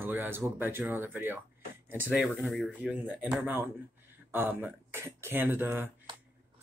Hello guys, welcome back to another video. And today we're going to be reviewing the Intermountain um, Canada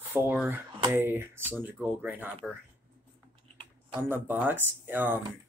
4-bay cylindrical grain hopper. On the box, um,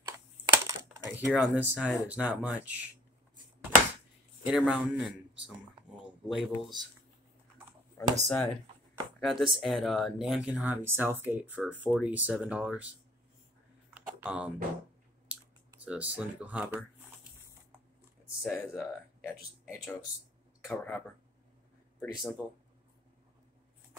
right here on this side, there's not much. Intermountain and some little labels. On this side, I got this at uh, Nankin Hobby Southgate for $47. Um, it's a cylindrical hopper. Says, uh, yeah, just HO's cover hopper. Pretty simple.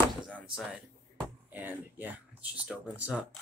It says on the side. And yeah, let's just open this up.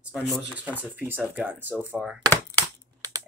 It's my most expensive piece I've gotten so far.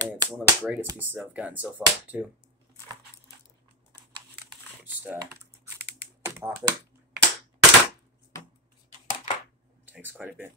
And it's one of the greatest pieces I've gotten so far, too. Just, uh, pop it. Takes quite a bit.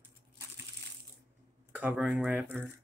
Covering wrapper.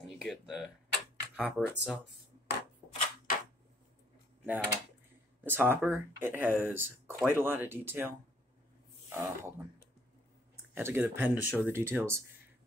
And you get the hopper itself. Now, this hopper, it has quite a lot of detail. Uh, hold on. I have to get a pen to show the details.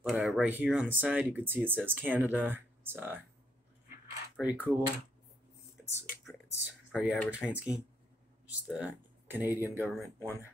But uh, right here on the side, you can see it says Canada. It's uh, pretty cool. It's, it's pretty average paint scheme. Just the Canadian government one. On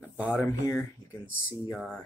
the bottom here, you can see uh,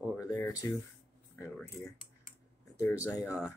over there too, right over here. There's a uh,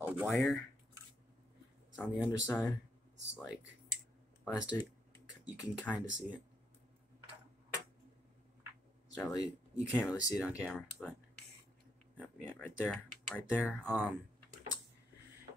a wire. It's on the underside. It's like plastic. You can kind of see it. It's not really you can't really see it on camera, but yeah, right there, right there. Um,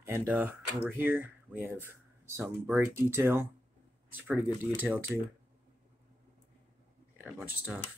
and uh, over here we have some brake detail. It's pretty good detail too. Got a bunch of stuff,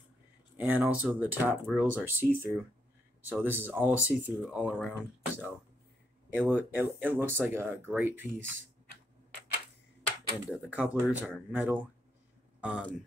and also the top grills are see-through, so this is all see-through all around. So it look it, it looks like a great piece, and uh, the couplers are metal, um,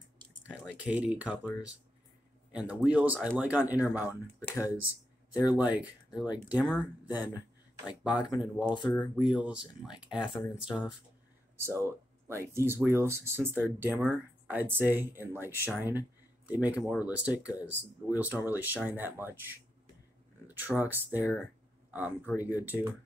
like Kadee couplers and the wheels I like on Intermountain because they're like they're like dimmer than like Bachmann and Walther wheels and like Athearn and stuff. So like these wheels, since they're dimmer, I'd say and like shine, they make it more realistic because the wheels don't really shine that much. And the trucks, they're um, pretty good too.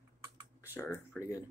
Sure, pretty good.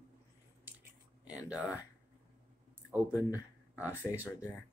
And uh, open uh, face right there.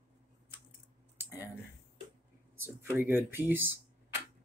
And it's a pretty good piece.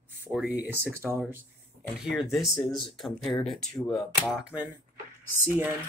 Forty-six dollars. And here, this is compared to a Bachmann CN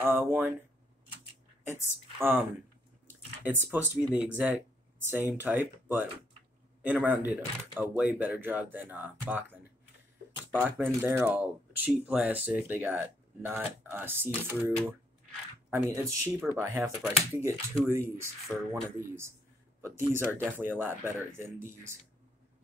uh, one. It's um, it's supposed to be the exact same type, but Intermountain did a, a way better job than uh, Bachman. Bachmann, they're all cheap plastic. They got not uh, see-through. I mean, it's cheaper by half the price. You could get two of these for one of these. But these are definitely a lot better than these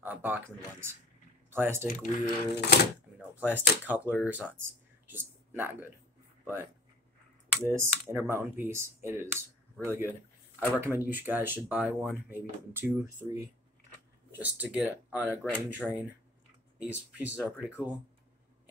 uh, Bachmann ones. Plastic wheels, you know, plastic couplers, uh, it's just not good. But this Intermountain piece, it is really good. I recommend you guys should buy one, maybe even two, three, just to get on a grain train. These pieces are pretty cool.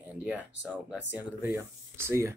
And yeah, so that's the end of the video. See ya.